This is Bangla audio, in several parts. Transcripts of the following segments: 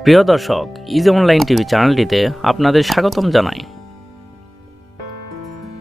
প্রিয় দর্শক ইজি অনলাইন টিভি চ্যানেলটিতে আপনাদের স্বাগতম জানাই।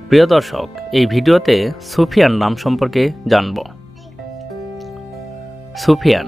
প্রিয় দর্শক, এই ভিডিওতে সুফিয়ান নাম সম্পর্কে জানব। সুফিয়ান,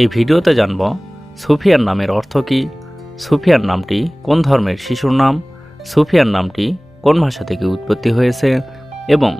এই ভিডিওতে জানব সুফিয়ান নামের অর্থ কী, সুফিয়ান নামটি কোন ধর্মের শিশুর নাম, সুফিয়ান নামটি কোন ভাষা থেকে উৎপত্তি হয়েছে, এবং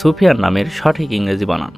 সুফিয়ান নামের সঠিক ইংরেজি বানান।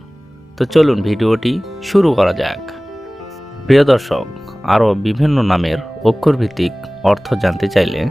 তো চলুন ভিডিওটি শুরু করা যাক। প্রিয় দর্শক আরও বিভিন্ন নামের অক্ষরভিত্তিক অর্থ জানতে চাইলে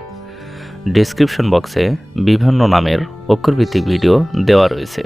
ডেসক্রিপশন বক্সে বিভিন্ন নামের অক্ষরভিত্তিক ভিডিও দেওয়া রয়েছে।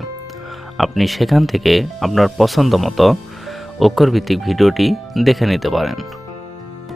আপনি সেখান থেকে আপনার পছন্দ মতো অক্ষরভিত্তিক ভিডিওটি দেখে নিতে পারেন।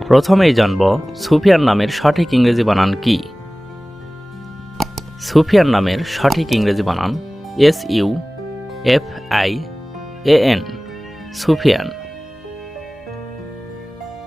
প্রথমেই জানব সুফিয়ান নামের সঠিক ইংরেজি বানান কি? সুফিয়ান নামের সঠিক ইংরেজি বানান S U F I A N Sufiyan.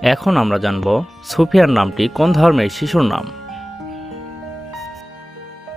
এখন আমরা জানব সুফিয়ার নামটি কোন ধর্মের শিশুর নাম।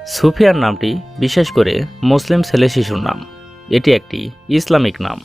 সুফিয়ার নামটি বিশেষ করে মুসলিম ছেলে শিশুর নাম। এটি একটি ইসলামিক নাম।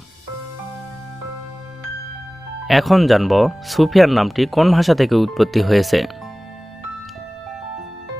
এখন জানব সুফিয়ার নামটি কোন ভাষা থেকে উৎপত্তি হয়েছে।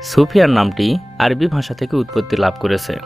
সুফিয়ার নামটি আরবি ভাষা থেকে উৎপত্তি লাভ করেছে।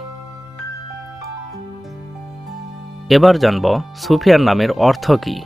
এবার জানব সুফিয়ার নামের অর্থ কী।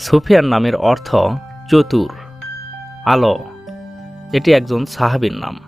সুফিয়ান নামের অর্থ চতুর। আলো, এটি একজন সাহাবীর নাম।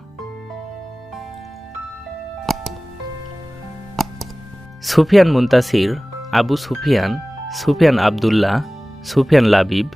সুফিয়ান মুন্তাসির, আবু সুফিয়ান সুফিয়ান আবদুল্লাহ, সুফিয়ান লাবিব,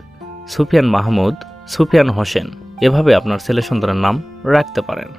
সুফিয়ান মাহমুদ, সুফিয়ান হোসেন। এভাবে আপনার ছেলে সন্তানের নাম রাখতে পারেন।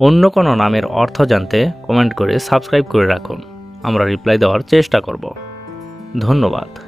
অন্য কোনো নামের অর্থ জানতে কমেন্ট করে সাবস্ক্রাইব করে রাখুন। আমরা রিপ্লাই দেওয়ার চেষ্টা করব। ধন্যবাদ।